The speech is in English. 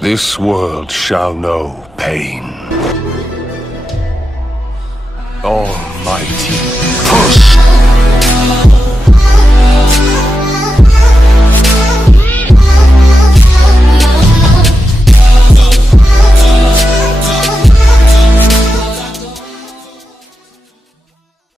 This world shall know pain. Almighty push!